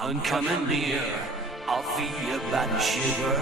I'm coming near, I'll feed you bad shiver.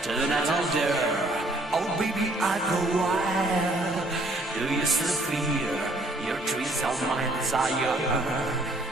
Tonight I'll dare, oh baby I go wild. Do you still fear, your trees are my desire?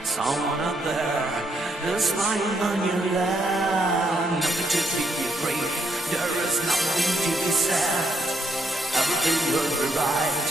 Someone out there is lying on your land. Nothing to be afraid, there is nothing to be sad. Everything will be right,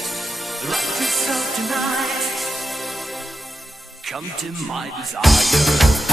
right yourself tonight. Come to my desire.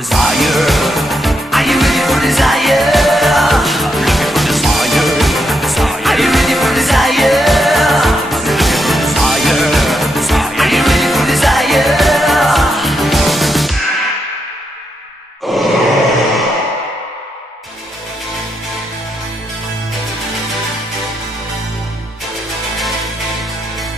desire.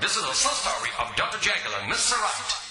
This is a story of Dr. Jekyll and Mr. Hyde.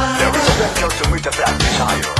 There is a vector to meet the black desire.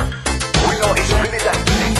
We know it's really lightning.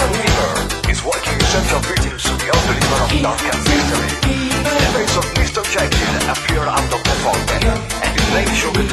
a leader. is working essential victims to the algorithm of dark and. The face of Mr. Jekyll appear out of the fountain, and he played shook the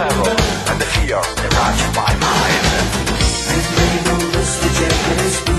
and the fear that ran my mind. And many noticed the Jekyll